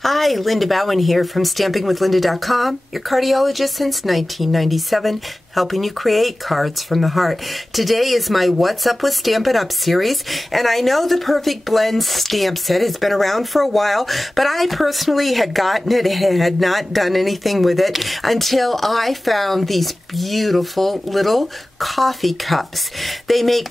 Hi, Linda Bauwin here from StampingWithLinda.com, your cardiologist since 1997, helping you create cards from the heart. Today is my What's Up with Stampin' Up series, and I know the Perfect Blend stamp set has been around for a while, but I personally had gotten it and had not done anything with it until I found these beautiful little coffee cups. They make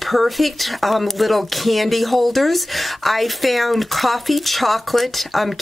perfect um, little candy holders. I found coffee chocolate um,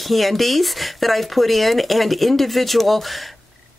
that I've put in and individual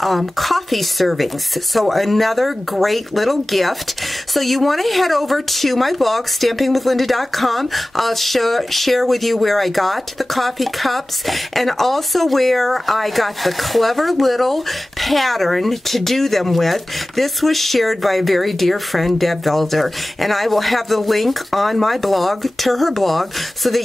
um, coffee servings. So another great little gift. So you want to head over to my blog, stampingwithlinda.com. I'll show, share with you where I got the coffee cups and also where I got the clever little pattern to do them with. This was shared by a very dear friend, Deb Valder, and I will have the link on my blog to her blog so that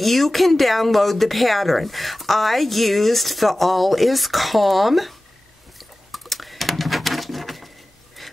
you can download the pattern. I used the All Is Calm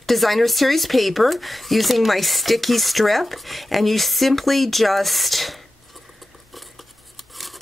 designer series paper using my sticky strip and you simply just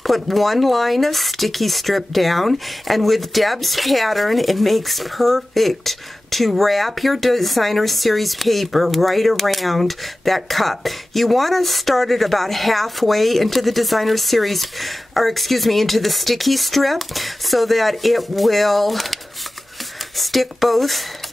put one line of sticky strip down and with Deb's pattern it makes perfect to wrap your designer series paper right around that cup. You want to start it about halfway into the designer series or excuse me into the sticky strip so that it will stick both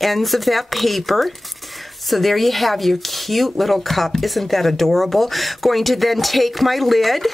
ends of that paper. So there you have your cute little cup. Isn't that adorable? Going to then take my lid,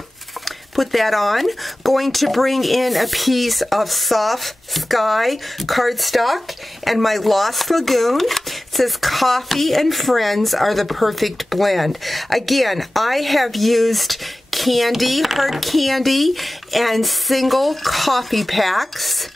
put that on. Going to bring in a piece of soft sky cardstock and my Lost Lagoon. It says coffee and friends are the perfect blend. Again, I have used candy, hard candy, and single coffee packs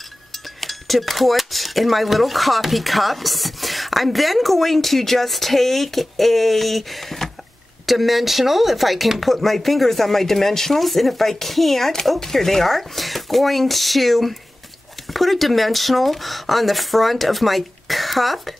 to put in my little coffee cups. I'm then going to just take a dimensional, if I can put my fingers on my dimensionals, and if I can't, oh, here they are, going to put a dimensional on the front of my cup,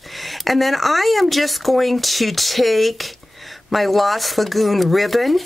and then I am just going to take my Lost Lagoon ribbon.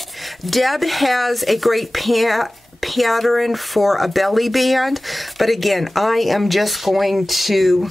Deb has a great pan pattern for a belly band, but again, I am just going to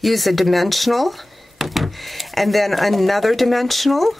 use a dimensional and then another dimensional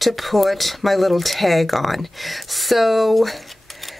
to put my little tag on. So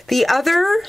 the other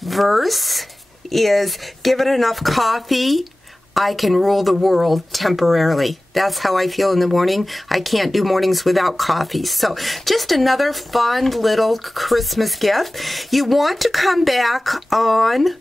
verse is give it enough coffee I can rule the world temporarily. That's how I feel in the morning. I can't do mornings without coffee. So just another fun little Christmas gift. You want to come back on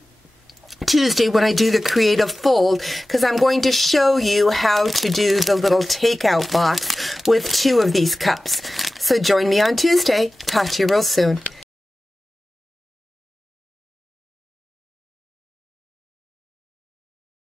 Tuesday when I do the creative fold because I'm going to show you how to do the little takeout box with two of these cups. So join me on Tuesday. Talk to you real soon.